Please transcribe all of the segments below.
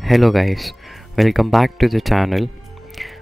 hello guys welcome back to the channel.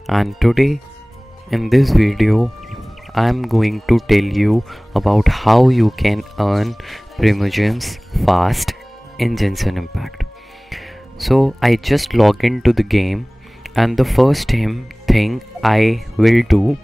And today in this video i'm going to tell you about how you can earn primogems fast in Genshin Impact. So i just log into the game and the first thing i will do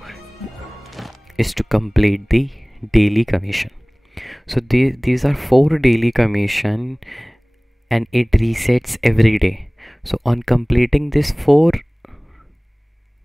is to complete the daily commission. So these, these are four daily commission and it resets every day. So on completing this four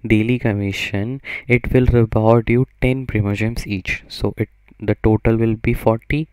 daily commission it will reward you 10 primogems each. So it the total will be 40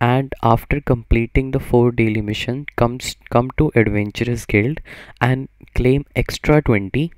and after completing the four daily mission comes come to adventurous guild and claim extra 20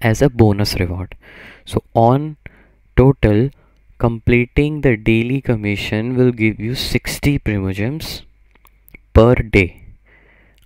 as a bonus reward. So on total completing the daily commission will give you 60 primogems per day.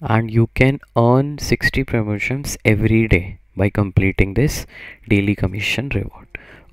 And you can earn 60 primogems every day by completing this daily commission reward.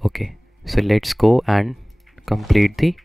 Okay so let's go and complete the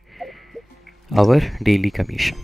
our daily commission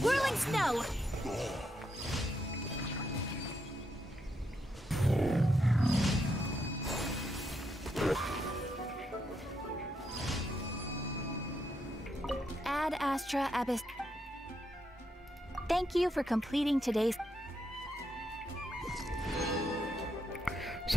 Whirling snow! Ad Astra Abyss. Thank you for completing today's.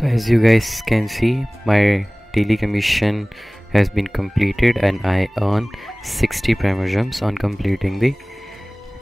As you guys can see my daily commission has been completed and I earn 60 primogems on completing the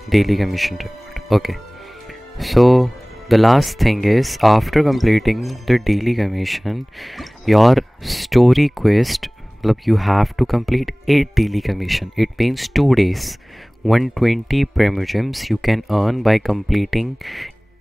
daily commission reward okay. So the last thing is after completing the daily commission your story quest look you have to complete 8 daily commission. It means 2 days. 120 primogems you can earn by completing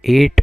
8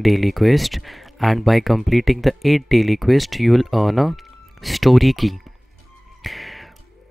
daily quest and by completing the 8 daily quest you will earn a story key.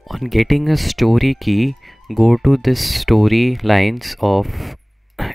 On getting a story key go to this story lines of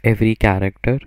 every character.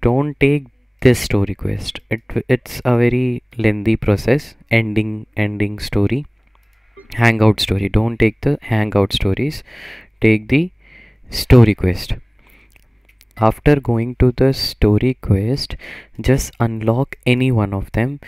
Don't take this story quest. It it's a very lengthy process ending ending story hangout story. Don't take the hangout stories. Take the story quest after going to the story quest just unlock any one of them.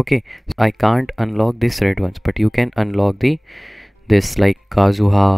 Okay i can't unlock these red ones but you can unlock the this like kazuha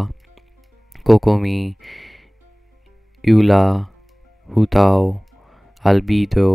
kokomi eula hutao albedo.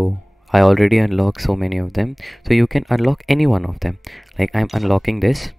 I already unlocked so many of them. So you can unlock any one of them. Like i'm unlocking this.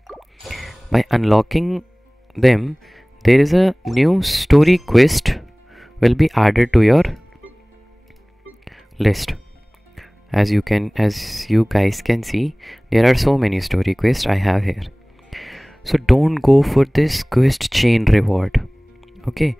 By unlocking them there is a new story quest will be added to your list. As you can as you guys can see there are so many story quests i have here. So don't go for this quest chain reward. Okay?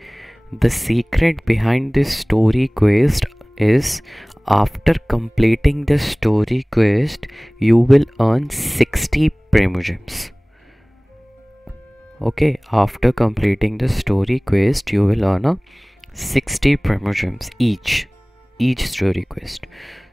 The secret behind this story quest is after completing the story quest you will earn 60 primogems okay? After completing the story quest you will earn a 60 primogems each each story quest.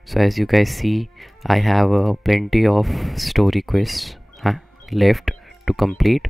So as you guys see i have uh, plenty of story quests huh, left to complete.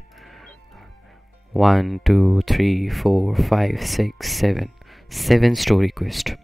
One two three four five six seven seven story quest.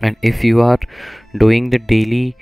And if you are doing the daily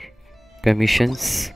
commissions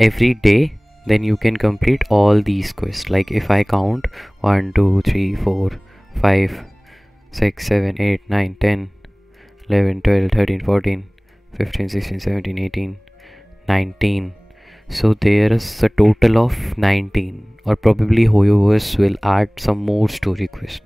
every day then you can complete all these quests. Like if i count one two three four five 6 7 8 9 10 11 12 13 14 15 16 17 18 19 so there is a total of 19 or probably Hoyoverse will add some more story quest.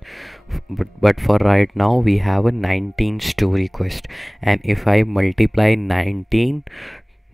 But, but for right now we have a 19 story quest. And if I multiply 19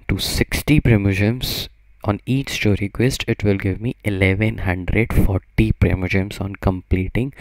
to 60 primogems on each story quest it will give me 1140 primogems on completing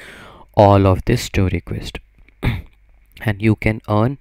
all of this story quest and you can earn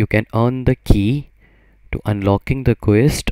you can earn the key to unlocking the quest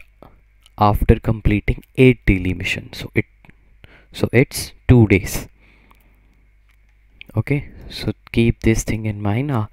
after completing 8 daily missions. So it so it's 2 days. Okay so keep this thing in mind. Uh,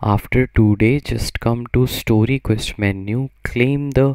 after two days just come to story quest menu claim the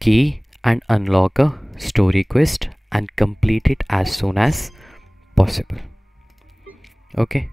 key and unlock a story quest and complete it as soon as possible okay.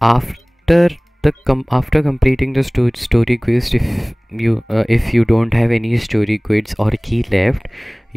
After the com after completing the sto story quest if you uh, if you don't have any story quests or key left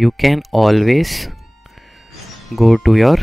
you can always go to your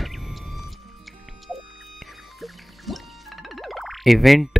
event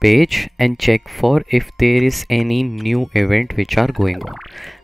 page and check for if there is any new event which are going on.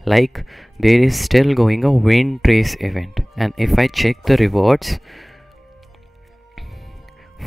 Like there is still going a wind trace event. And if i check the rewards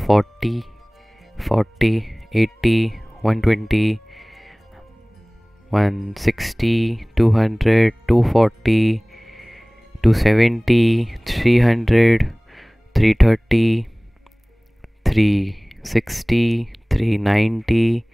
40 40 80 120 160 200 240 270 300 330 360 390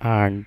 and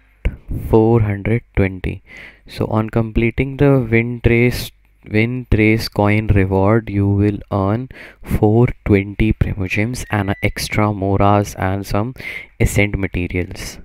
420 so on completing the wind trace wind trace coin reward you will earn 420 primogems and extra moras and some ascent materials.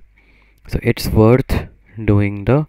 So it's worth doing the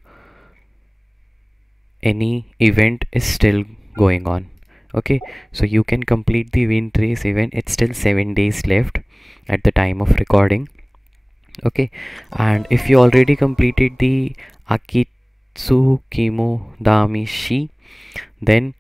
any event is still going on. Okay? So you can complete the Windtrace event. It's still seven days left at the time of recording. Okay? And if you already completed the akitsu kimo damishi then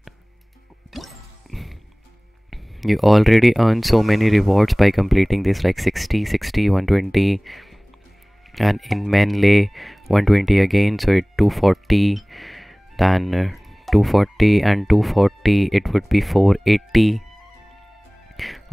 you already earn so many rewards by completing this like 60 60 120 and in Menley 120 again so it 240 then uh, 240 and 240 it would be 480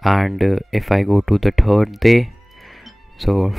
and uh, if I go to the third day so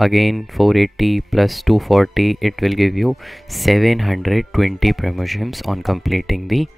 again 480 plus 240 it will give you 720 primogems on completing the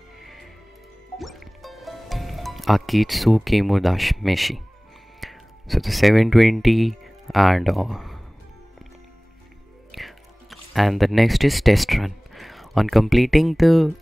Akitsu Kemodash Meshi so the 720 and uh, and the next is test run. On completing the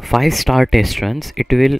5 star test runs it will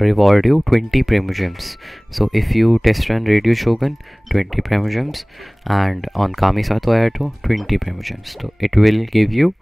reward you 20 primogems. So if you test run Raiden Shogun 20 primogems and on kamisato ayato 20 primogems. So it will give you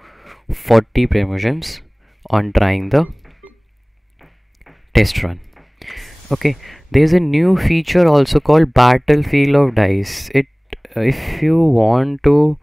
40 primogems on trying the test run. Okay there's a new feature also called battlefield of dice. It uh, if you want to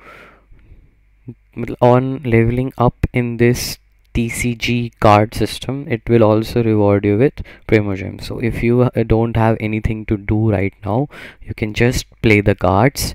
on leveling up in this TCG card system it will also reward you with Primogems so if you uh, don't have anything to do right now you can just play the cards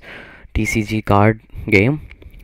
TCG card game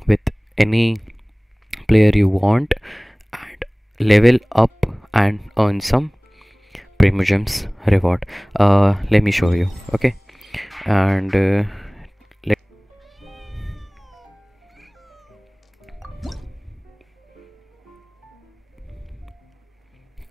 with any player you want and level up and earn some Primogems reward. Uh, let me show you okay? And uh,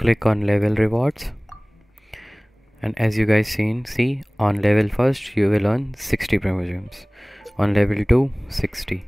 click on level rewards. And as you guys seen see on level first you will earn 60 primogems on level 2 60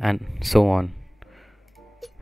and so on.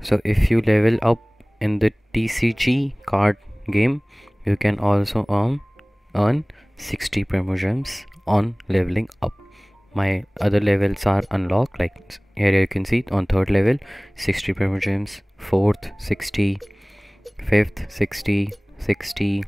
So if you level up in the TCG card game you can also earn earn 60 primogems on leveling up. My other levels are unlocked like here you can see on third level 60 primogems fourth 60 fifth 60 60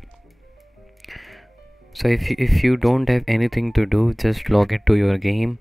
so if you, if you don't have anything to do just log into your game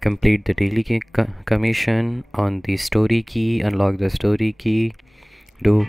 complete the daily commission on the story key unlock the story key do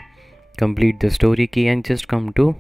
complete the story key and just come to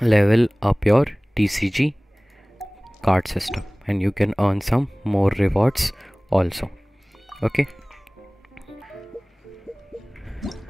level up your tcg card system and you can earn some more rewards also. Okay?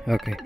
Okay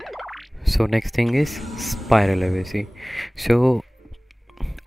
so next thing is Spiral Abyss so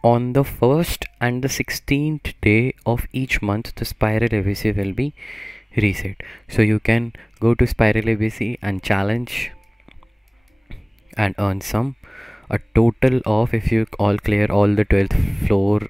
on the first and the 16th day of each month the Spiral Abyss will be reset. So you can go to Spiral Abyss and challenge and earn some. A total of if you all clear all the 12th floor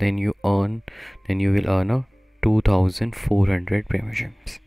then you earn then you will earn a 2400 primogems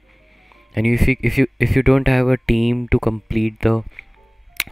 and if you if you if you don't have a team to complete the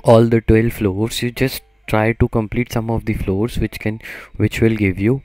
all the 12 floors you just try to complete some of the floors which can which will give you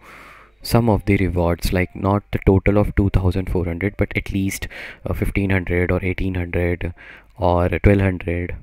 some of the rewards like not the total of 2400 but at least uh, 1500 or 1800 or 1200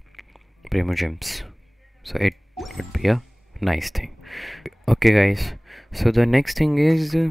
premium primogems so it would be a nice thing. Okay guys. So the next thing is uh,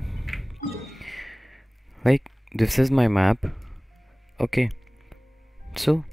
like this is my map. Okay. So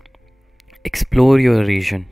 explore your region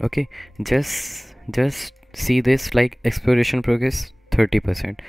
okay just just see this like exploration progress 30%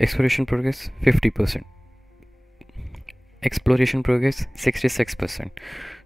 exploration progress 50% exploration progress 66%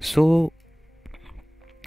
so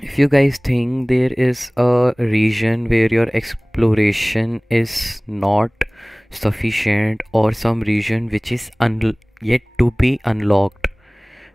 if you guys think there is a region where your exploration is not sufficient or some region which is yet to be unlocked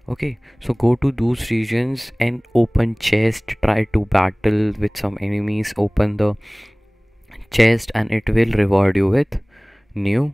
okay so go to those regions and open chest try to battle with some enemies open the chest and it will reward you with new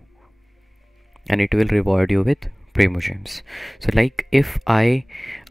and it will reward you with primogems. So like if i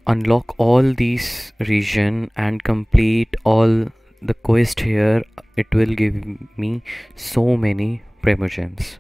unlock all these region and complete all the quest here it will give me so many primogems.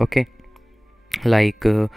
Okay like uh,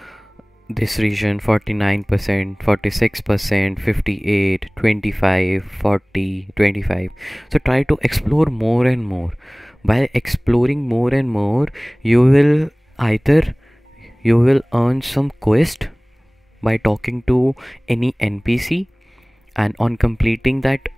this region 49% 46% 58 25 40 25 so try to explore more and more. By exploring more and more you will either you will earn some quest by talking to any npc and on completing that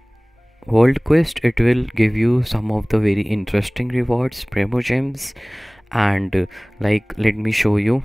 world quest it will give you some of the very interesting rewards primogems and uh, like let me show you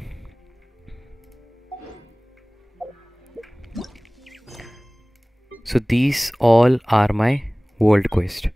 so these all are my world quest.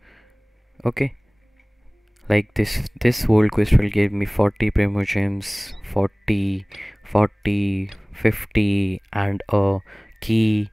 Okay? Like this this world quest will give me 40 primogems 40 40 50 and a key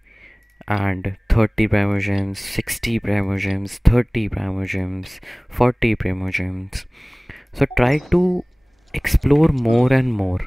and 30 primogems 60 primogems 30 primogems 40 primogems so try to explore more and more.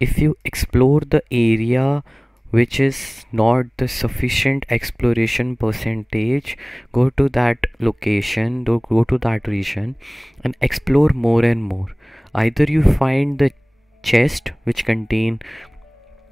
If you explore the area which is not the sufficient exploration percentage go to that location go to that region and explore more and more. Either you find the chest which contain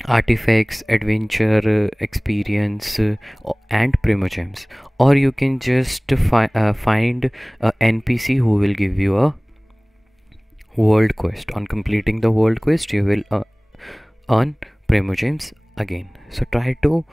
artifacts adventure uh, experience uh, and primogems or you can just fi uh, find a npc who will give you a world quest. On completing the world quest you will uh, earn primogems again. So try to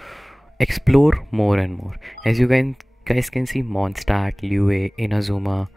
explore more and more. As you can guys can see Mondstadt, Liyue, Inazuma,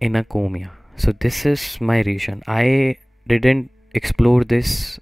Enkanomiya so this is my region. I didn't explore this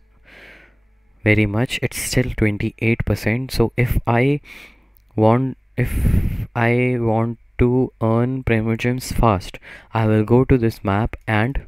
very much. It's still 28% so if I want if I want to earn primogems fast I will go to this map and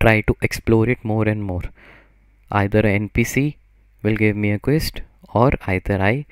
try to explore it more and more. Either NPC will give me a quest or either I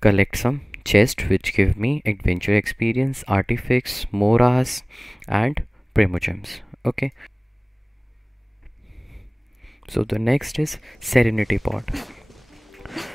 collect some chest which give me adventure experience artifacts moras and primogems okay. So the next is Serenitea Pot.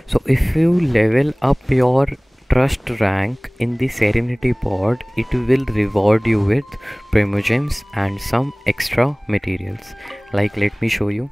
So if you level up your trust rank in the Serenitea Pot it will reward you with primogems and some extra materials. Like let me show you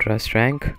trust rank.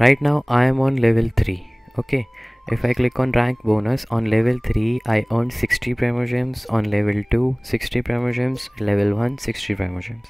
Right now I am on level 3 okay? If I click on rank bonus on level 3 I earn 60 primogems on level 2 60 primogems level 1 60 primogems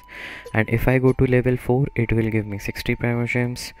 and if I go to level 4 it will give me 60 primogems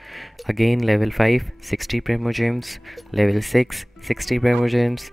again level 5 60 primogems level 6 60 primogems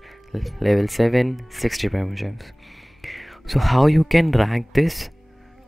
level 7 60 primogems so how you can rank this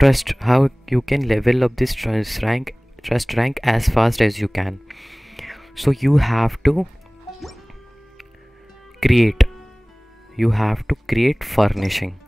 trust how you can level up this trust rank trust rank as fast as you can. So you have to create. You have to create furnishing.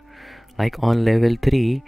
Like on level 3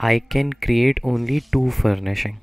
I can create only two furnishing.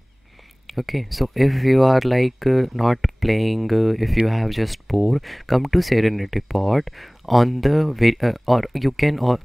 Okay so if you are like uh, not playing uh, if you have just poor come to Serenitea Pot on the uh, or you can or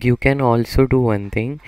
you can also do one thing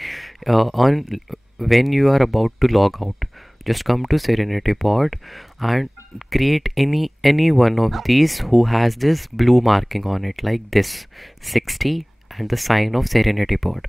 uh, on when you are about to log out just come to Serenitea Pot and create any any one of these who has this blue marking on it like this 60 and the sign of Serenitea Pot.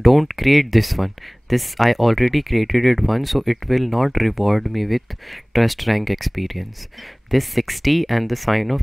Don't create this one. This i already created it once so it will not reward me with trust rank experience. This 60 and the sign of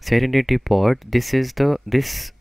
Serenitea Pot this is the this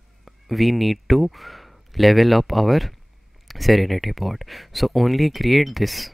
we need to level up our Serenitea Pot. So only create this.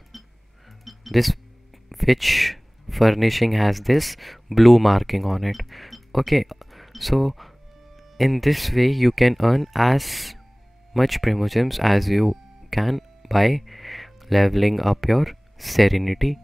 This which furnishing has this blue marking on it. Okay so in this way you can earn as much primogems as you can by leveling up your Serenitea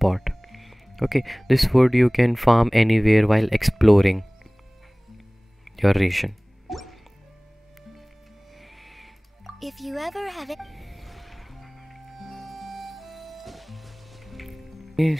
Pot okay this wood you can farm anywhere while exploring your region If you ever have it.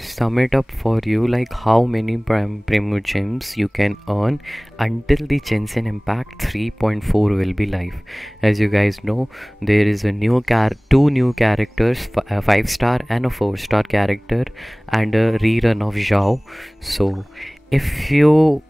sum it up for you like how many prim- gems you can earn until the Genshin Impact 3.4 will be live. As you guys know, there is a new car two new characters, a five star and a four star character, and a rerun of Xiao. So, if you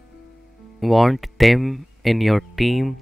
want them in your team,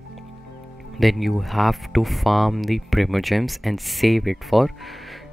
then you have to farm the primogems and save it for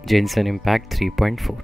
Genshin Impact 3.4